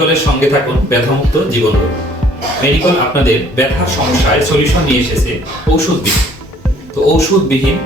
মেডিকেলের সঙ্গে থাকুন, ব্যথামুক্ত জীবন। মেডিকেল আপনাদের ব্যথার সমস্যায় সলিউশন নিয়ে এসেছে, ঔষধবিহীন। তো ঔষধবিহীন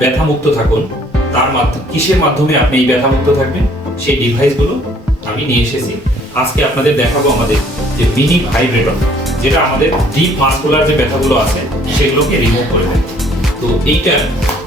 ব্যথামুক্ত থাকুন, তার মাধ্যমে কিসের মাধ্যমে আপনি এই ব্যথামুক্ত থাকবেন? সেই ডিভাইসগুলো আমি নিয়ে এসেছি। আজকে আপনাদের দেখাবো আমাদের যে মিনি ভাইব্রেটর যেটা আমাদের ডিপ মাসকুলার যে ব্যথাগুলো আছে, সেগুলোকে রিমুভ করে দেয়। তো এইটা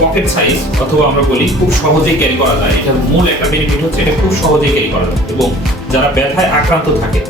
পকেট সাইজ অথবা আমরা বলি খুব সহজেই ক্যারি করা যায়। এটার মূল একটা বেনিফিট হচ্ছে, এটা খুব সহজেই ক্যারি করা যায় এবং যারা ব্যথায় আক্রান্ত থাকে,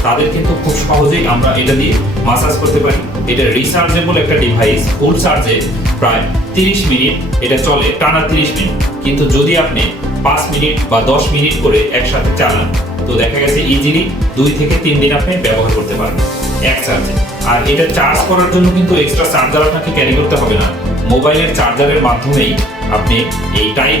তাদের কিন্তু খুব সহজেই আমরা এটা দিয়ে মাসাজ করতে পারি। এটা রিচার্জেবল একটা ডিভাইস ফুল চার্জে প্রায় তিরিশ মিনিট। এটা চলে টানা তিরিশ মিনিট। কিন্তু যদি আপনি পাঁচ মিনিট বা দশ মিনিট করে একসাথে চালান, তো দেখা গেছে ইজিলি দুই থেকে তিন দিন আপনি ব্যবহার করতে পারবেন এক চার্জে আর এটা চার্জ করার জন্য কিন্তু এক্সট্রা চার্জার আপনাকে ক্যারি করতে হবে না। মোবাইলের চার্জারের মাধ্যমেই আপনি এই টাইপ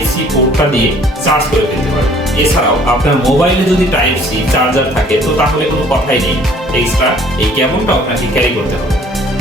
সি পোর্টটা দিয়ে চার্জ করে ফেলতে পারেন এছাড়াও আপনার মোবাইলে যদি টাইপ সি, চার্জার থাকে, তো তাহলে কোনো কথাই নেই। এক্সট্রা এই কেবলটা আপনাকে ক্যারি করতে হবে।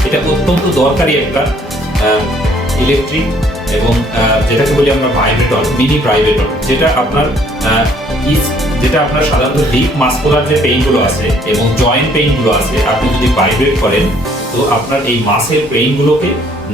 এটা অত্যন্ত দরকারি একটা ইলেকট্রিক এবং যেটাকে বলি আমরা ভাইব্রেটর মিনি ভাইব্রেটর যেটা আপনার যেটা আপনার সাধারণত ডিপ মাসকুলার যে পেইনগুলো আছে এবং জয়েন্ট পেইনগুলো আছে, আপনি যদি ভাইব্রেট করেন তো আপনার এই মাসের পেইনগুলোকে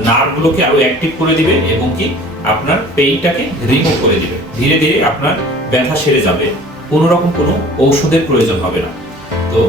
নার্ভগুলোকে আরও অ্যাক্টিভ করে দিবে এবং কি আপনার পেইনটাকে রিমুভ করে দিবে। ধীরে ধীরে আপনার ব্যথা সেরে যাবে কোনো রকম কোনো ঔষধের প্রয়োজন হবে না। তো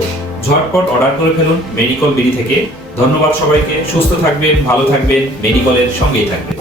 ঝটপট অর্ডার করে ফেলুন মেডিকল বিডি থেকে। ধন্যবাদ সবাইকে, সুস্থ থাকবেন, ভালো থাকবেন, মেডিকলের সঙ্গেই থাকবেন।